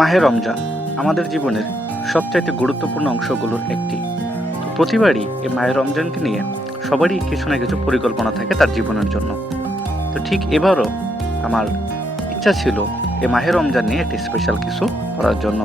মাহে রমজান আমাদের জীবনের সবচাইতে গুরুত্বপূর্ণ অংশগুলোর একটি। তো প্রতিবারই এই মাহে রমজানকে নিয়ে সবারই কিছু না কিছু পরিকল্পনা থাকে তার জীবনের জন্য। তো ঠিক এবারও আমার ইচ্ছা ছিল এই মাহে রমজান নিয়ে একটি স্পেশাল কিছু করার জন্য।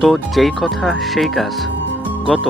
তো যেই কথা সেই কাজ গত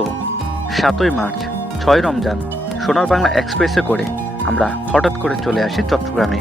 সাতই মার্চ, ছয় রমজান সোনার বাংলা এক্সপ্রেসে করে আমরা হঠাৎ করে চলে আসি চট্টগ্রামে।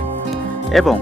এবং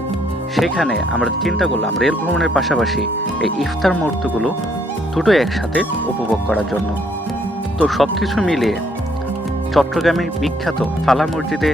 সেখানে আমরা চিন্তা করলাম রেল ভ্রমণের পাশাপাশি এই ইফতার মুহূর্তগুলো দুটো একসাথে উপভোগ করার জন্য। তো সব কিছু মিলিয়ে চট্টগ্রামে বিখ্যাত ফালা মসজিদে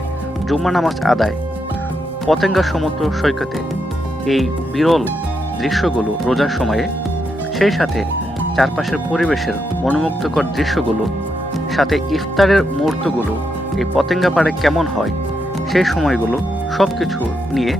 জুম্মা নামাজ আদায়, পতেঙ্গা সমুদ্র সৈকতে এই বিরল দৃশ্যগুলো রোজার সময়ে, সেই সাথে চারপাশের পরিবেশের মনোমুগ্ধকর দৃশ্যগুলো, সাথে ইফতারের মুহূর্তগুলো, এই পতেঙ্গা পাড়ে কেমন হয়, সেই সময়গুলো সব কিছু নিয়ে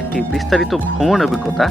একটি বিস্তারিত ভ্রমণ অভিজ্ঞতা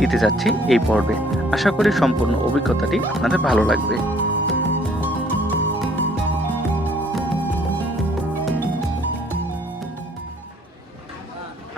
দিতে যাচ্ছি এই পর্বে। আশা করি সম্পূর্ণ অভিজ্ঞতাটি আপনাদের ভালো লাগবে।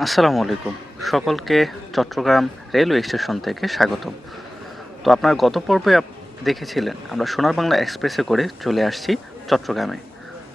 আসসালামু আলাইকুম। সকলকে চট্টগ্রাম রেলওয়ে স্টেশন থেকে স্বাগতম। তো আপনার গত পর্বে দেখেছিলেন, আমরা সোনার বাংলা এক্সপ্রেসে করে চলে আসছি চট্টগ্রামে।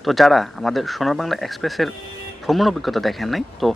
তো যারা আমাদের সোনার বাংলা এক্সপ্রেসের ভ্রমণ অভিজ্ঞতা দেখেন নাই, তো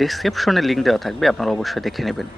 ডিসক্রিপশনে লিঙ্ক দেওয়া থাকবে, আপনারা অবশ্যই দেখে নেবেন।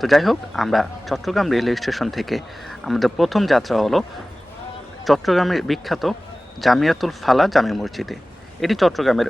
তো যাই হোক, আমরা চট্টগ্রাম রেলওয়ে স্টেশন থেকে আমাদের প্রথম যাত্রা হলো চট্টগ্রামের বিখ্যাত জামিয়াতুল ফালা জামে মসজিদে। এটি চট্টগ্রামের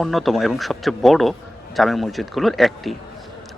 অন্যতম এবং সবচেয়ে বড় জামে মসজিদগুলোর একটি।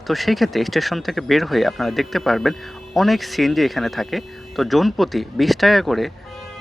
তো সেই ক্ষেত্রে স্টেশন থেকে বের হয়ে আপনারা দেখতে পারবেন অনেক সিএনজি এখানে থাকে। তো জন প্রতি বিশ টাকা করে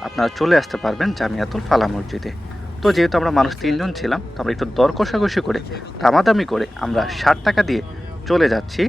আপনারা চলে আসতে পারবেন জামিয়াতুল ফালা মসজিদে। তো যেহেতু আমরা মানুষ তিনজন ছিলাম, তো আমরা একটু দর কষাকষি করে, দামাদামি করে আমরা ষাট টাকা দিয়ে চলে যাচ্ছি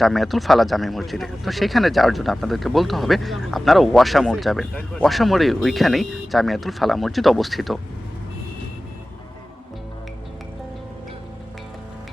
জামিয়াতুল ফালা জামে মসজিদে। তো সেখানে যাওয়ার জন্য আপনাদেরকে বলতে হবে, আপনারা ওয়াসা মোড় যাবেন। ওয়াসা মোড়ে ওইখানেই জামিয়াতুল ফালা মসজিদ অবস্থিত।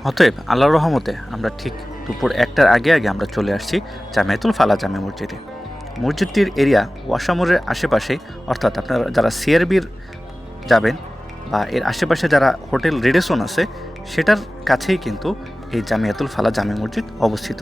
অতএব আল্লাহর রহমতে আমরা ঠিক দুপুর একটার আগে আগে আমরা চলে আসছি জামিয়াতুল ফালা জামে মসজিদে। মসজিদটির এরিয়া ওয়াসামোরের আশেপাশে, অর্থাৎ আপনারা যারা সিআরবির যাবেন বা এর আশেপাশে যারা হোটেল রেডেসন আছে, সেটার কাছেই কিন্তু এই জামিয়াতুল ফালা জামে মসজিদ অবস্থিত।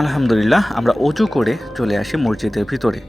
আলহামদুলিল্লাহ, আমরা অজু করে চলে আসি মসজিদের ভিতরে।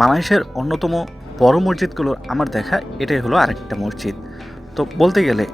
বাংলাদেশের অন্যতম বড় মসজিদগুলোর আমার দেখা, এটাই হলো আরেকটা মসজিদ। তো বলতে গেলে,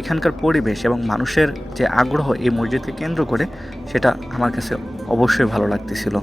এখানকার পরিবেশ এবং মানুষের যে আগ্রহ এই মসজিদকে কেন্দ্র করে, সেটা আমার কাছে অবশ্যই ভালো লাগতেছিল।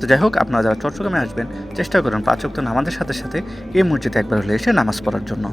তো যাই হোক, আপনারা যারা চট্টগ্রামে আসবেন, চেষ্টা করেন পাঁচ ওয়াক্ত নামাজের সাথে সাথে এই মসজিদে একবার হলে এসে নামাজ পড়ার জন্য।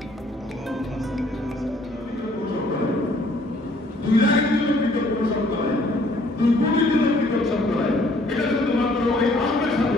তো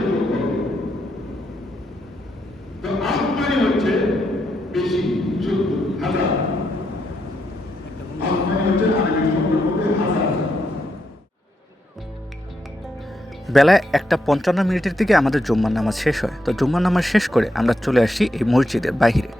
বেলায় একটা পঞ্চান্ন মিনিটের দিকে আমাদের জুম্মার নামাজ শেষ হয়। তো জুম্মার নামাজ শেষ করে আমরা চলে আসি এই মসজিদের বাহিরে।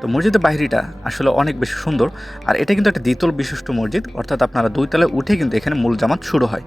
তো মসজিদের বাহিরিটা আসলে অনেক বেশি সুন্দর আর এটা কিন্তু একটা দ্বিতল বিশিষ্ট মসজিদ, অর্থাৎ আপনারা দুই তলায় উঠে কিন্তু এখানে মূল জামাত শুরু হয়।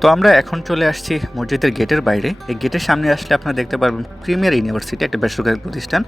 তো আমরা এখন চলে আসছি মসজিদের গেটের বাইরে। এই গেটের সামনে আসলে আপনারা দেখতে পারবেন প্রিমিয়ার ইউনিভার্সিটি একটা বেসরকারি প্রতিষ্ঠান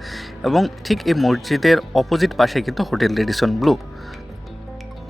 এবং ঠিক এই মসজিদের অপোজিট পাশে কিন্তু হোটেল রেডিসন ব্লু।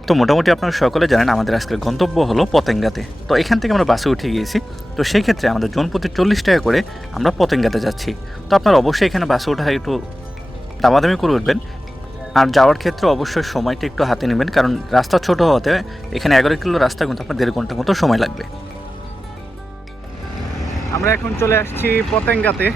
তো মোটামুটি আপনারা সকলে জানেন আমাদের আজকের গন্তব্য হলো পতেঙ্গাতে। তো এখান থেকে আমরা বাসে উঠে গিয়েছি। তো সেই ক্ষেত্রে আমাদের জন প্রতি চল্লিশ টাকা করে আমরা পতেঙ্গাতে যাচ্ছি। তো আপনারা অবশ্যই এখানে বাসে ওঠা একটু দামাদামি করে উঠবেন। আর যাওয়ার ক্ষেত্রে অবশ্যই সময়টা একটু হাতে নেবেন। কারণ রাস্তা ছোট হওয়াতে এখানে এগারো কিলো রাস্তা কিন্তু আপনার দেড় ঘণ্টার মতো সময় লাগবে। আমরা এখন চলে আসছি পতেঙ্গাতে।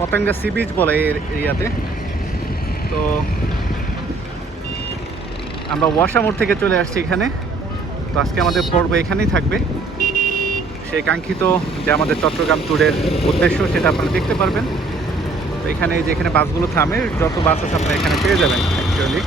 পতেঙ্গা সি বিচ বলে এরিয়াতে। তো আমরা ওয়াশামোড় থেকে চলে আসছি এখানে। তো আজকে আমাদের পর্ব এখানেই থাকবে। সেই কাঙ্ক্ষিত যে আমাদের চট্টগ্রাম ট্যুরের উদ্দেশ্য, সেটা আপনারা দেখতে পারবেন। তো এখানে যে এখানে বাসগুলো থামে, যত বাস আছে আপনারা এখানে পেয়ে যাবেন অ্যাকচুয়ালি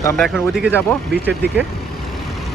তো আমরা এখন ওইদিকে যাব বিচের দিকে।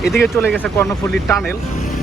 এদিকে চলে গেছে কর্ণফুলি টানেল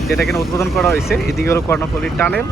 যেটা এখানে উদ্বোধন করা হয়েছে। এদিকে হলো কর্ণফুলি টানেল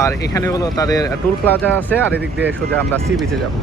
আর এখানে হলো তাদের টুল প্লাজা আছে, আর এদিক দিয়ে সোজা আমরা সি বিচে যাব।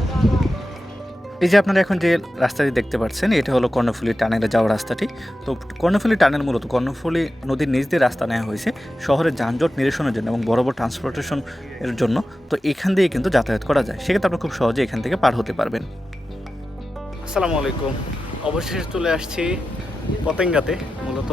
এই যে আপনারা এখন যে রাস্তাটি দেখতে পাচ্ছেন, এটা হলো কর্ণফুলি টানেলে যাওয়ার রাস্তাটি। তো কর্ণফুলি টানেল মূলত কর্ণফুলি নদীর নিচ দিয়ে রাস্তা নেওয়া হয়েছে শহরের যানজট নিরসনের জন্য এবং বড় বড় ট্রান্সপোর্টেশন এর জন্য। তো এখান দিয়ে কিন্তু যাতায়াত করা যায়। সেক্ষেত্রে আপনি খুব সহজে এখান থেকে পার হতে পারবেন। আসসালামু আলাইকুম। অবশেষে চলে আসছি পতেঙ্গাতে। মূলত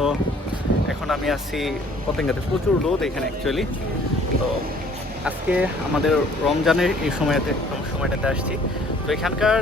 এখন আমি আছি পতেঙ্গাতে। প্রচুর রোদ এখানে অ্যাকচুয়ালি তো আজকে আমাদের রমজানের এই সময়তে সময়টাতে আসছি। তো এখানকার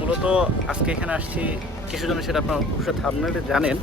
মূলত আজকে এখানে আসছি কিছু জনের সেটা আপনার অবশ্যই থামনেলে জানেন।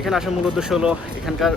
এখানে আসার মূল উদ্দেশ্য হলো এখানকার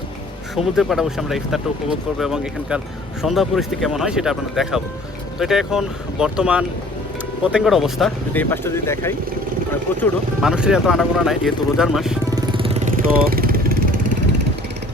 সমুদ্রের পাড়ে বসে আমরা ইফতারটা উপভোগ করব এবং এখানকার সন্ধ্যা পরিস্থিতি কেমন হয় সেটা আপনাদের দেখাবো। তো এটা এখন বর্তমান পতেঙ্গর অবস্থা। যদি এই পাশটা যদি দেখাই মানে প্রচুর মানুষের এত আনাগোনা নাই, যেহেতু রোজার মাস। তো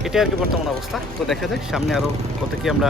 এটাই আর কি বর্তমান অবস্থা। তো দেখা যায় সামনে আরও কত কি আমরা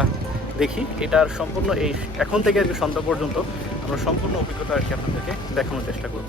দেখি। এটার সম্পূর্ণ এই এখন থেকে আর কি সন্ধ্যা পর্যন্ত আমরা সম্পূর্ণ অভিজ্ঞতা আর কি আপনাদেরকে দেখানোর চেষ্টা করব।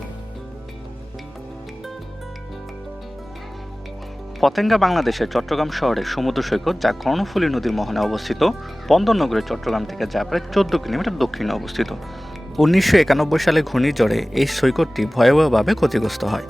পতেঙ্গা বাংলাদেশের চট্টগ্রাম শহরের সমুদ্র সৈকত, যা কর্ণফুলী নদীর মোহনে অবস্থিত বন্দরনগরের চট্টগ্রাম থেকে যা প্রায় চোদ্দ কিলোমিটার দক্ষিণে অবস্থিত। উনিশশো একানব্বই সালে ঘূর্ণিঝড়ে এই সৈকতটি ভয়াবহভাবে ক্ষতিগ্রস্ত হয়।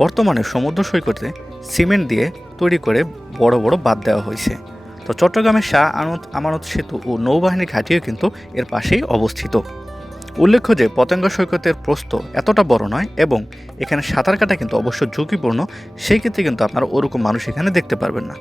বর্তমানে সমুদ্র সৈকতে সিমেন্ট দিয়ে তৈরি করে বড় বড় বাদ দেওয়া হয়েছে। তো চট্টগ্রামের শাহ আনত আমানত সেতু ও নৌবাহিনীর ঘাঁটিও কিন্তু এর পাশেই অবস্থিত। উল্লেখ্য যে পতঙ্গ সৈকতের প্রস্থ এতটা বড় নয় এবং এখানে সাঁতার কাটা কিন্তু অবশ্য ঝুঁকিপূর্ণ, সেই ক্ষেত্রে কিন্তু আপনারা ওরকম মানুষ এখানে দেখতে পারবেন না।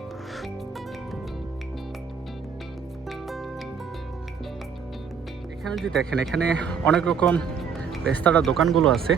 এখানে যদি দেখেন, এখানে অনেক রকম রেস্তারা দোকানগুলো আছে।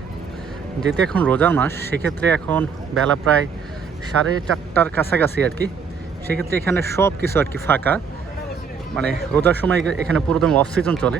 যেহেতু এখন রোজার মাস, সেক্ষেত্রে এখন বেলা প্রায় সাড়ে চারটার কাছাকাছি আর কি। সেক্ষেত্রে এখানে সব কিছু আর কি ফাঁকা। মানে রোজার সময় এখানে পুরোদম অফ সিজন চলে।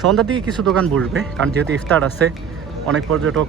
সন্ধ্যার দিকে কিছু দোকান বসবে, কারণ যেহেতু ইফতার আছে, অনেক পর্যটক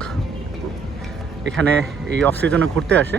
এখানে এই অফ সিজনে ঘুরতে আসে।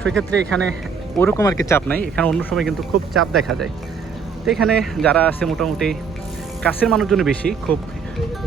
সেক্ষেত্রে এখানে ওরকম আর কি চাপ নাই, এখানে অন্য সময় কিন্তু খুব চাপ দেখা যায়। তো এখানে যারা আছে মোটামুটি কাছের মানুষজন বেশি, খুব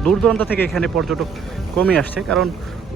দূর দূরান্ত থেকে এখানে পর্যটক কমে আসছে, কারণ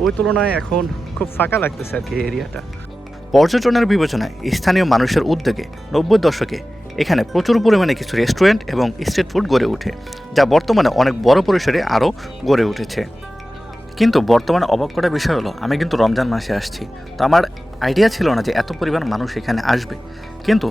ওই তুলনায় এখন খুব ফাঁকা লাগতেছে আর কি এরিয়াটা পর্যটনের বিবেচনায় স্থানীয় মানুষের উদ্যোগে নব্বই দশকে এখানে প্রচুর পরিমাণে কিছু রেস্টুরেন্ট এবং স্ট্রিট ফুড গড়ে ওঠে, যা বর্তমানে অনেক বড় পরিসরে আরও গড়ে উঠেছে। কিন্তু বর্তমানে অবাক করার বিষয় হলো, আমি কিন্তু রমজান মাসে আসছি। তো আমার আইডিয়া ছিল না যে এত পরিমাণ মানুষ এখানে আসবে। কিন্তু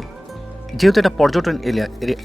যেহেতু এটা পর্যটন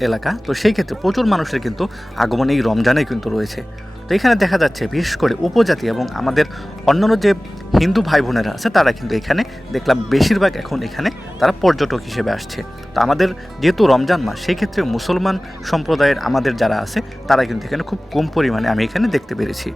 এলাকা, তো সেই ক্ষেত্রে প্রচুর মানুষের কিন্তু আগমন এই রমজানে কিন্তু রয়েছে। তো এখানে দেখা যাচ্ছে, বিশেষ করে উপজাতি এবং আমাদের অন্যান্য যে হিন্দু ভাই বোনেরা আছে, তারা কিন্তু এখানে দেখলাম বেশিরভাগ এখন এখানে তারা পর্যটক হিসেবে আসছে। তো আমাদের যেহেতু রমজান মাস সেই ক্ষেত্রে মুসলমান সম্প্রদায়ের আমাদের যারা আছে, তারা কিন্তু এখানে খুব কম পরিমাণে আমি এখানে দেখতে পেরেছি।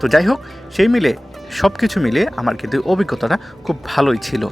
তো যাই হোক, সেই মিলে সব কিছু মিলে আমার কিন্তু অভিজ্ঞতাটা খুব ভালোই ছিল।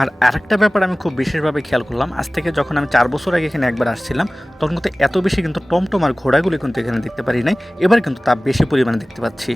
আর আরেকটা ব্যাপার আমি খুব বিশেষভাবে খেয়াল করলাম, আজ থেকে যখন আমি চার বছর আগে এখানে একবার আসছিলাম, তখন কিন্তু এত বেশি কিন্তু টমটম আর ঘোড়াগুলি কিন্তু এখানে দেখতে পারি নাই, এবার কিন্তু তা বেশি পরিমাণে দেখতে পাচ্ছি।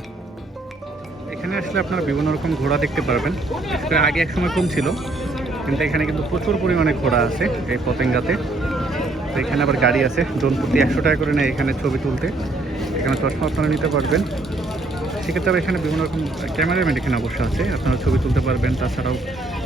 এখানে আসলে আপনারা বিভিন্ন রকম ঘোড়া দেখতে পারবেন আগে এক সময় কম ছিল, কিন্তু এখানে কিন্তু প্রচুর পরিমাণে ঘোড়া আছে এই পতেঙ্গাতে। এখানে আবার গাড়ি আছে জন প্রতি একশো টাকা করে নেয় এখানে ছবি তুলতে, এখানে চশমা আপনারা নিতে পারবেন। সেক্ষেত্রে এখানে বিভিন্ন রকম ক্যামেরাম্যান এখানে অবশ্য আছে, আপনারা ছবি তুলতে পারবেন, তাছাড়াও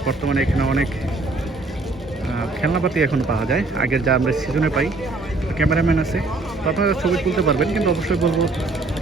বর্তমানে এখানে অনেক খেলনাপাতি এখন পাওয়া যায়। আগের যা আমরা সিজনে পাই ক্যামেরাম্যান আছে। তো আপনারা ছবি তুলতে পারবেন, কিন্তু অবশ্যই বলব,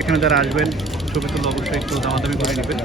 এখানে যারা আসবেন, ছবি তুলতে অবশ্যই একটু দামাদামি করে নেবেন।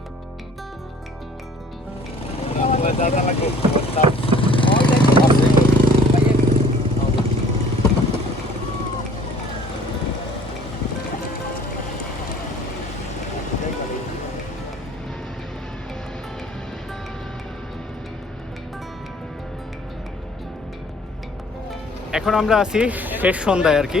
এখন আমরা আছি শেষ সন্ধ্যায় আর কি,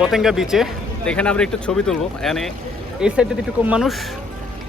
পতেঙ্গা বিচে এখানে আমরা একটু ছবি তুলবো। এখানে এই সাইডে একটু কম মানুষ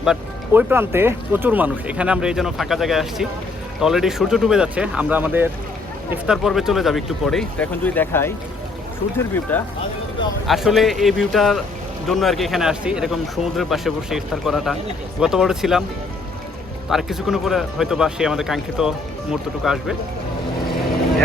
বাট ওই প্রান্তে প্রচুর মানুষ। এখানে আমরা এই জন্য ফাঁকা জায়গায় আসছি। তো অলরেডি সূর্য ডুবে যাচ্ছে। আমরা আমাদের ইফতার পর্বে চলে যাব একটু পরেই। তো এখন যদি দেখাই সূর্যের ভিউটা আসলে এই ভিউটার জন্য আর কি এখানে আসছি। এরকম সমুদ্রের পাশে বসে ইফতার করাটা। গতবারও ছিলাম। আর কিছুক্ষণ পরে হয়তো বা সে আমাদের কাঙ্ক্ষিত মুহূর্তটুকু আসবে।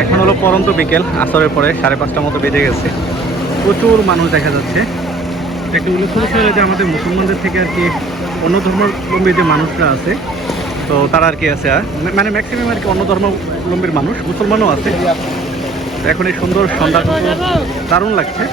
এখন হলো পরন্ত বিকেল আসরের পরে সাড়ে পাঁচটার মতো বেজে গেছে। প্রচুর মানুষ দেখা যাচ্ছে। একটা উল্লেখ্য বিষয় হলো যে আমাদের মুসলমানদের থেকে আর কি অন্য ধর্মাবলম্বী যে মানুষরা আছে তো তারা আর কি আছে মানে ম্যাক্সিমাম আর কি অন্য ধর্মাবলম্বীর মানুষ মুসলমানও আছে। এখন এই সুন্দর সন্ধ্যা দারুণ লাগছে।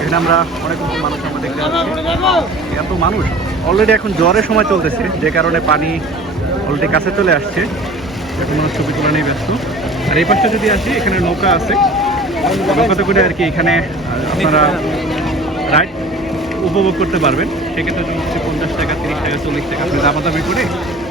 এখানে আমরা অনেক মানুষ আমরা দেখতে পাচ্ছি। এত মানুষ। অলরেডি এখন জ্বরের সময় চলতেছে যে কারণে পানি অলরেডি কাছে চলে আসছে। এখন মানুষ ছবি তোলা নিয়ে ব্যস্ত। আর এই পাশটা যদি আসি এখানে নৌকা আছে। নৌকাতে করে আর কি এখানে আপনারা রাইড উপভোগ করতে পারবেন। সেক্ষেত্রে জন্য হচ্ছে পঞ্চাশ টাকা তিরিশ টাকা চল্লিশ টাকা আপনি দামাদামি করে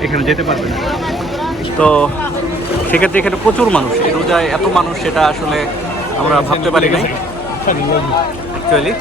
এখানে যেতে পারবেন। তো সেক্ষেত্রে এখানে প্রচুর মানুষ। এই রোজায় এত মানুষ সেটা আসলে আমরা ভাবতে পারি নাই। অ্যাকচুয়ালি।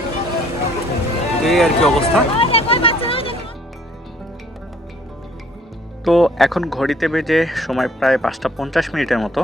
এই আর কি অবস্থা। তো এখন ঘড়িতে বেজে সময় প্রায় পাঁচটা পঞ্চাশ মিনিটের মতো।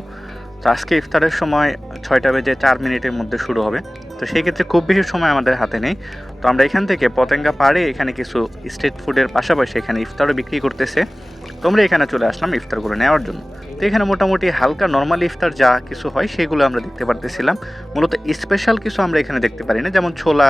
তো আজকে ইফতারের সময় ছয়টা বেজে চার মিনিটের মধ্যে শুরু হবে। তো সেই ক্ষেত্রে খুব বেশি সময় আমাদের হাতে নেই। তো আমরা এখান থেকে পতেঙ্গা পাড়ে এখানে কিছু স্ট্রিট ফুডের পাশাপাশি এখানে ইফতারও বিক্রি করতেছে। তোমরা এখানে চলে আসলাম ইফতারগুলো নেওয়ার জন্য। তো এখানে মোটামুটি হালকা নর্মাল ইফতার যা কিছু হয় সেগুলো আমরা দেখতে পারতেছিলাম। মূলত স্পেশাল কিছু আমরা এখানে দেখতে পারি না যেমন ছোলা,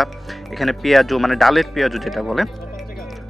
এখানে পেঁয়াজু মানে ডালের পেঁয়াজু যেটা বলে।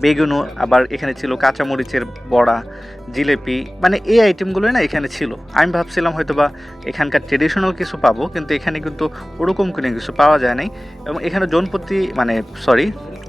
বেগুনও, আবার এখানে ছিল কাঁচামরিচের বড়া, জিলেপি মানে এই আইটেমগুলোই না এখানে ছিল। আমি ভাবছিলাম হয়তো বা এখানকার ট্রেডিশনাল কিছু পাবো, কিন্তু এখানে কিন্তু ওরকম কোনো কিছু পাওয়া যায় নাই। এবং এখানে জনপ্রতি মানে সরি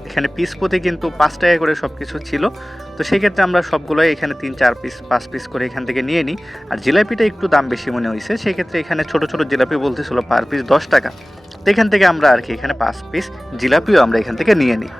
এখানে পিস প্রতি কিন্তু পাঁচ টাকা করে সব কিছু ছিল। তো সেক্ষেত্রে আমরা সবগুলোই এখানে তিন, চার পিস পাঁচ পিস করে এখান থেকে নিয়ে নিই। আর জিলাপিটা একটু দাম বেশি মনে হয়েছে, সেক্ষেত্রে এখানে ছোট ছোট জিলাপি বলতেছিল পার পিস দশ টাকা। তো এখান থেকে আমরা আর কি এখানে পাঁচ পিস জিলাপিও আমরা এখান থেকে নিয়ে নিই।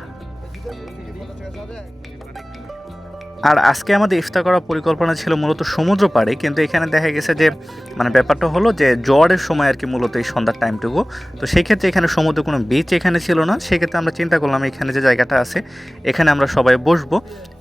পঞ্চাশ টাকা আর আজকে আমাদের ইফতার করার পরিকল্পনা ছিল মূলত সমুদ্র পাড়ে কিন্তু এখানে দেখা গেছে যে মানে ব্যাপারটা হলো যে, জ্বরের সময় আর কি মূলত এই সন্ধ্যার টাইমটুকু। তো সেই ক্ষেত্রে এখানে সমুদ্র কোনো বিচ এখানে ছিল না। সেক্ষেত্রে আমরা চিন্তা করলাম এখানে যে জায়গাটা আছে, এখানে আমরা সবাই বসবো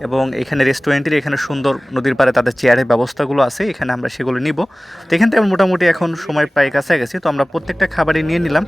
এবং এখানে রেস্টুরেন্টের এখানে সুন্দর নদীর পাড়ে তাদের চেয়ারের ব্যবস্থাগুলো আছে, এখানে আমরা সেগুলো নিব। তো এখান থেকে মোটামুটি এখন সময় প্রায় কাছে গেছি তো আমরা প্রত্যেকটা খাবারই নিয়ে নিলাম।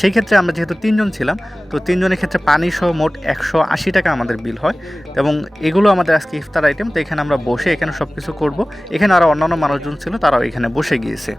সেই ক্ষেত্রে আমরা যেহেতু তিনজন ছিলাম, তো তিনজনের ক্ষেত্রে পানি সহ মোট একশো আশি টাকা আমাদের বিল হয় এবং এগুলো আমাদের আজকে ইফতার আইটেম তো এখানে আমরা বসে এখানে সব কিছু করব। এখানে আরও অন্যান্য মানুষজন ছিল, তারাও এখানে বসে গিয়েছে।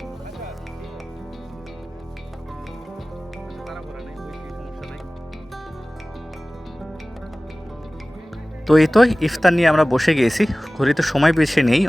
তো এই তো, ইফতার নিয়ে আমরা বসে গিয়েছি। ঘড়িতে সময় বেশি নেই,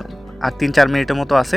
আর তিন চার মিনিটের মতো আছে।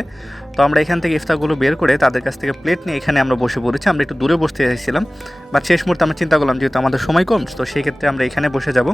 তো আমরা এখান থেকে ইফতারগুলো বের করে তাদের কাছ থেকে প্লেট নিয়ে এখানে আমরা বসে পড়েছি। আমরা একটু দূরে বসতে চাইছিলাম বা শেষ মুহূর্তে আমরা চিন্তা করলাম, যেহেতু আমাদের সময় কম, তো সেই ক্ষেত্রে আমরা এখানে বসে যাব।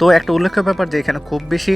তো একটা উল্লেখ্য ব্যাপার যে এখানে খুব বেশি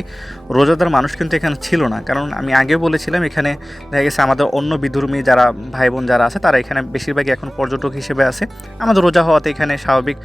রোজাদার মানুষ কিন্তু এখানে ছিল না। কারণ আমি আগে বলেছিলাম, এখানে দেখা গেছে আমাদের অন্য বিধর্মী যারা ভাই বোন যারা আছে, তারা এখানে বেশিরভাগই এখন পর্যটক হিসেবে আছে। আমাদের রোজা হওয়াতে এখানে স্বাভাবিক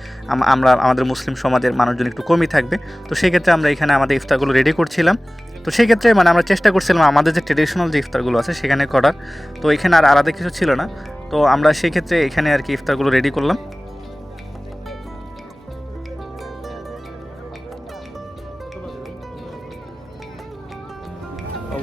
আমরা আমাদের মুসলিম সমাজের মানুষজন একটু কমই থাকবে। তো সেই ক্ষেত্রে আমরা এখানে আমাদের ইফতারগুলো রেডি করছিলাম। তো সেই ক্ষেত্রে মানে আমরা চেষ্টা করছিলাম আমাদের যে ট্রেডিশনাল যে ইফতারগুলো আছে সেখানে করার। তো এখানে আর আলাদা কিছু ছিল না। তো আমরা সেই ক্ষেত্রে এখানে আর কি ইফতারগুলো রেডি করলাম।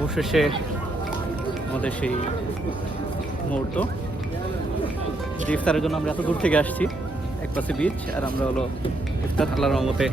অবশেষে আমাদের সেই মুহূর্ত। ইফতারের জন্য আমরা এত দূর থেকে আসছি, এক পাশে বিচ আর আমরা হলো ইফতার আল্লাহর রহমতে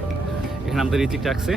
এখানে আমাদের রিচিক রাখছে।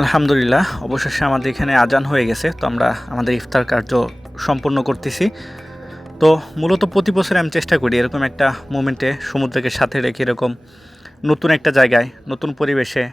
আলহামদুলিল্লাহ, অবশেষে আমাদের এখানে আজান হয়ে গেছে, তো আমরা আমাদের ইফতার কার্য সম্পন্ন করতেছি। তো মূলত প্রতি বছর আমি চেষ্টা করি এরকম একটা মোমেন্টে সমুদ্রকে সাথে রেখে এরকম নতুন একটা জায়গায়, নতুন পরিবেশে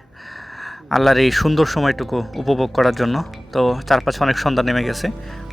আল্লাহর এই সুন্দর সময়টুকু উপভোগ করার জন্য। তো চারপাশে অনেক সন্ধ্যা নেমে গেছে।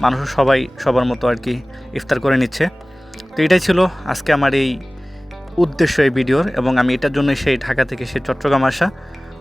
মানুষ সবাই সবার মতো আর কি ইফতার করে নিচ্ছে। তো এটাই ছিল আজকে আমার এই উদ্দেশ্য এই ভিডিওর এবং আমি এটার জন্য সেই ঢাকা থেকে সে চট্টগ্রাম আসা।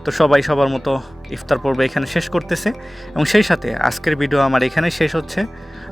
তো সবাই সবার মতো ইফতার পর্ব এখানে শেষ করতেছে এবং সেই সাথে আজকের ভিডিও আমার এখানে শেষ হচ্ছে।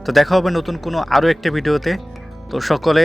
তো দেখা হবে নতুন কোনো আরও একটা ভিডিওতে। তো সকলে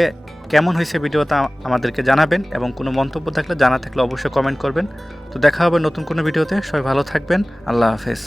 কেমন হয়েছে ভিডিওটা আমাদেরকে জানাবেন এবং কোনো মন্তব্য থাকলে জানা থাকলে অবশ্যই কমেন্ট করবেন। তো দেখা হবে নতুন কোনো ভিডিওতে। সবাই ভালো থাকবেন। আল্লাহ হাফেজ।